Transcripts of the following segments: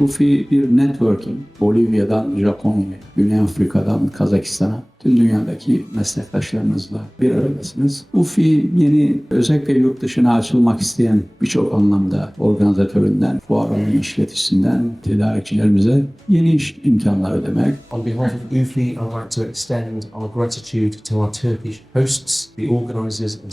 UFI bir networking. Bolivya'dan Japonya'ya, Güney Afrika'dan Kazakistan'a tüm dünyadaki meslektaşlarınızla bir aradasınız. UFI yeni özellikle yurt dışına açılmak isteyen birçok anlamda organizatöründen, fuarının işleticisinden, tedarikçilerimize yeni iş imkanları demek. On behalf of UFI, I'd like to extend our gratitude to our Turkish hosts, the organisers and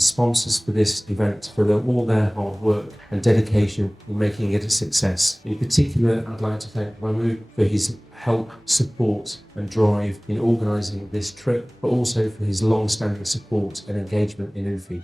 sponsors for this event for their, all their hard work and dedication in making it a success. In particular, I'd like to thank Mahmoud for his help, support and drive in organising this trip, but also for his long-standing support and engagement in UFI.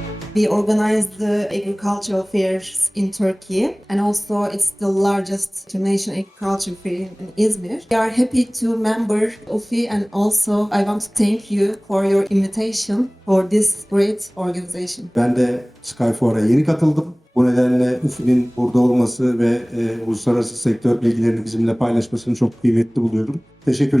We organize the agricultural fairs in Turkey and also it's the largest international agriculture fair in Izmir. We are happy to member UFI and also I want to thank you for your invitation for this great organization. Ben de Skyfor'a yeni katıldım. Bu nedenle UFI'nin burada olması ve e, uluslararası sektör bilgilerini bizimle paylaşmasını çok kıymetli buluyorum. Teşekkür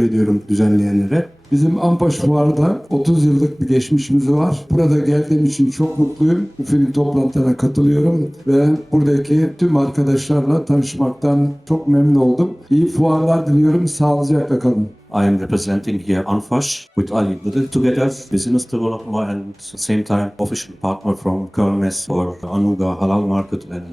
ediyorum düzenleyenlere. Bizim Ampaş Fuar'da 30 yıllık bir geçmişimiz var. Burada geldiğim için çok mutluyum. UFI'nin toplantılarına katılıyorum ve buradaki tüm arkadaşlarla tanışmaktan çok memnun oldum. İyi fuarlar diliyorum. Sağlıcakla kalın. I am representing here Anfash with Ali Bıdı together, business developer and at the same time official partner from Kermes for Anuga Halal Market and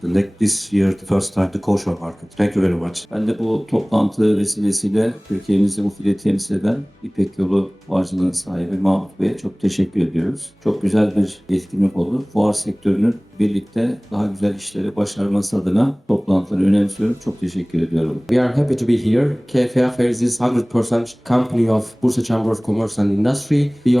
the next this year the first time the kosher market. Thank you very much. Ben de bu toplantı vesilesiyle Türkiye'mizi bu fili temsil eden İpek Yolu Fuarcılığın sahibi Mahmut Bey'e çok teşekkür ediyoruz. Çok güzel bir etkinlik oldu. Fuar sektörünün birlikte daha güzel işleri başarması adına toplantıları önemsiyorum. Çok teşekkür ediyorum. We are happy to be here. KFA Fairs is 100% company of Bursa Chamber of Commerce and Industry. We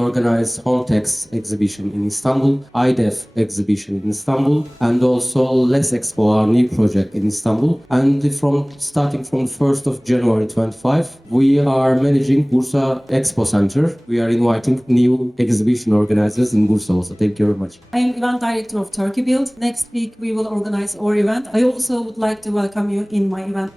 organize Hontex exhibition in Istanbul, IDEF exhibition in Istanbul, and also Less Expo, our new project in Istanbul. And from starting from the 1st of January 25, we are managing Bursa Expo Center. We are inviting new exhibition organizers in Bursa also. Thank you very much. I am event director of Turkey Build. Next week we will organize our event. I also would like to welcome you in my event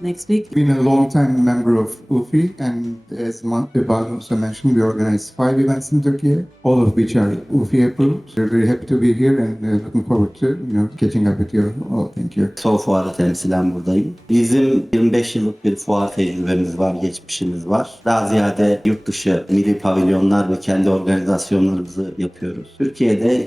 next week. been a long-time member of UFI, and as Banu also mentioned, we organize five events in Turkey, all of which are UFI approved. We're very happy to be here and uh, looking forward to you know catching up with you all. Thank you. Sol fuarı temsilen buradayım. Bizim 25 yıllık bir fuar tecrübemiz var, geçmişimiz var. Daha ziyade yurt dışı milli pavilyonlar ve kendi organizasyonlarımızı yapıyoruz. Türkiye'de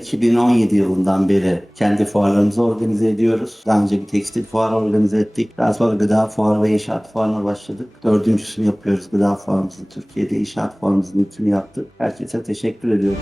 2017 yılından beri kendi fuarlarımızı organize ediyoruz. Daha önce bir tekstil fuarı organize ettik. Daha sonra gıda fuarı ve inşaat fuarına başladık. Dördüncüsünü yapıyoruz gıda fuarımızın. Türkiye'de inşaat fuarımızın ilkini yaptık. Herkese teşekkür ediyorum.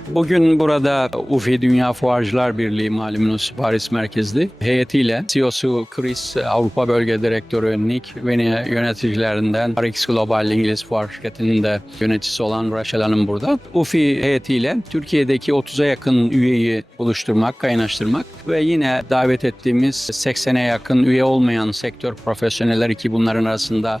Bugün burada UFI Dünya Fuarcılar Birliği malumunuz Paris merkezli heyetiyle CEO'su Chris, Avrupa Bölge Direktörü Nick ve yöneticilerinden RX Global İngiliz Fuar Şirketi'nin de yöneticisi olan Rachel Hanım burada. UFI heyetiyle Türkiye'deki 30'a yakın üyeyi buluşturmak, kaynaştırmak ve yine davet ettiğimiz 80'e yakın üye olmayan sektör profesyonelleri ki bunların arasında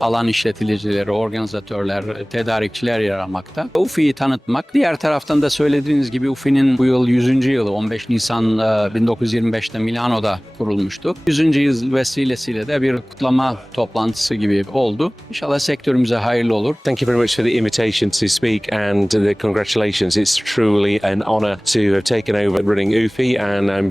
alan işleticileri, organizatörler, tedarikçiler yer almakta. UFI'yi tanıtmak. Diğer taraftan da söylediğiniz gibi UFI'nin bu yıl 100. yılı 15 Nisan e, 1925'te Milano'da kurulmuştu. 100. yıl vesilesiyle de bir kutlama toplantısı gibi oldu. İnşallah sektörümüze hayırlı olur. Thank you very much for the invitation to speak and the congratulations. It's truly an honour to have taken over running UFI and I'm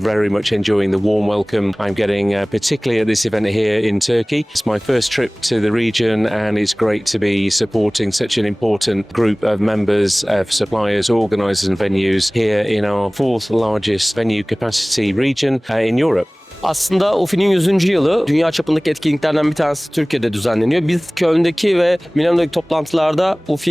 very much enjoying the warm welcome I'm getting, uh, particularly at this event here in Turkey. It's my first trip to the region and it's great to be supporting such an important group of members, of suppliers, organisers and venues here in our fourth largest venue capacity region uh, in Europe. Aslında UFI'nin 100. yılı dünya çapındaki etkinliklerden bir tanesi Türkiye'de düzenleniyor. Biz Köln'deki ve Milano'daki toplantılarda UFI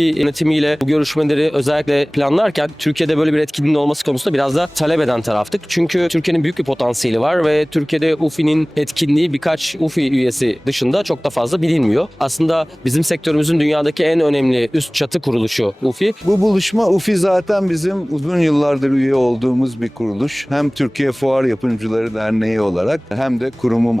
yönetimiyle bu görüşmeleri özellikle planlarken Türkiye'de böyle bir etkinliğin olması konusunda biraz da talep eden taraftık. Çünkü Türkiye'nin büyük bir potansiyeli var ve Türkiye'de UFI'nin etkinliği birkaç UFI üyesi dışında çok da fazla bilinmiyor. Aslında bizim sektörümüzün dünyadaki en önemli üst çatı kuruluşu UFI. Bu buluşma UFI zaten bizim uzun yıllardır üye olduğumuz bir kuruluş. Hem Türkiye Fuar Yapımcıları Derneği olarak olarak hem de kurumum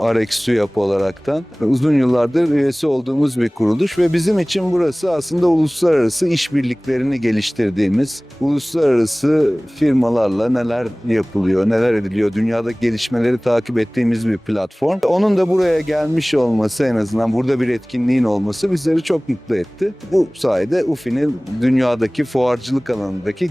Arex TÜYAP olaraktan uzun yıllardır üyesi olduğumuz bir kuruluş ve bizim için burası aslında uluslararası işbirliklerini geliştirdiğimiz, uluslararası firmalarla neler yapılıyor, neler ediliyor, dünyadaki gelişmeleri takip ettiğimiz bir platform. Onun da buraya gelmiş olması en azından burada bir etkinliğin olması bizleri çok mutlu etti. Bu sayede UFI'nin dünyadaki fuarcılık alanındaki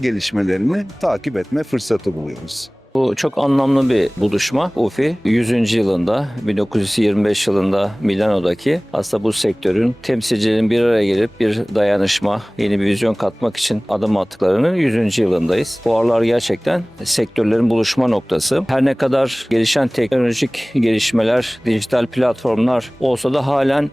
gelişmelerini takip etme fırsatı buluyoruz. Bu çok anlamlı bir buluşma. UFI 100. yılında 1925 yılında Milano'daki aslında bu sektörün temsilcilerin bir araya gelip bir dayanışma, yeni bir vizyon katmak için adım attıklarının 100. yılındayız. Fuarlar gerçekten sektörlerin buluşma noktası. Her ne kadar gelişen teknolojik gelişmeler, dijital platformlar olsa da halen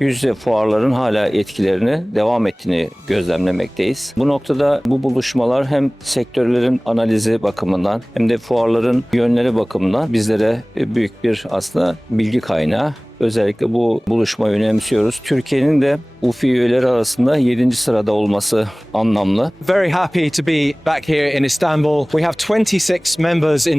yüzde fuarların hala etkilerini devam ettiğini gözlemlemekteyiz. Bu noktada bu buluşmalar hem sektörlerin analizi bakımından hem de fuarların yönleri bakımından bizlere büyük bir aslında bilgi kaynağı. Özellikle bu buluşmayı önemsiyoruz. Türkiye'nin de UFI üyeleri arasında 7. sırada olması anlamlı. Very happy to be back here in Istanbul. We have 26 members in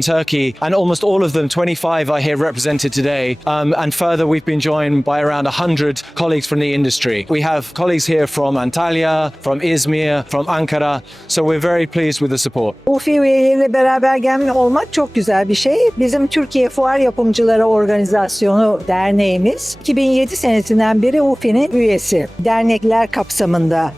Turkey, and almost all of them, 25 are here represented today. Um, and further, we've been joined by around 100 colleagues from the industry. We have colleagues here from Antalya, from Izmir, from Ankara, so we're very pleased with the support. UFI üyeleriyle beraber gelme olmak çok güzel bir şey. Bizim Türkiye Fuar Yapımcıları Organizasyonu Derneğimiz 2007 senesinden beri UFI'nin üyesi. Dernekler kapsamında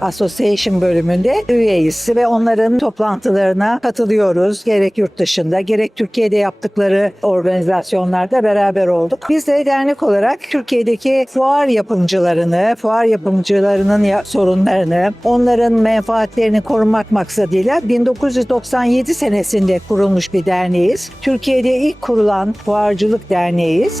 Association bölümünde üyeyiz ve onların toplantılarına katılıyoruz. Gerek yurt dışında gerek Türkiye'de yaptıkları organizasyonlarda beraber olduk. Biz de dernek olarak Türkiye'deki fuar yapımcılarını, fuar yapımcılarının ya- sorunlarını, onların menfaatlerini korumak maksadıyla 1997 senesinde kurulmuş bir derneğiz. Türkiye'de ilk kurulan fuarcılık derneğiyiz.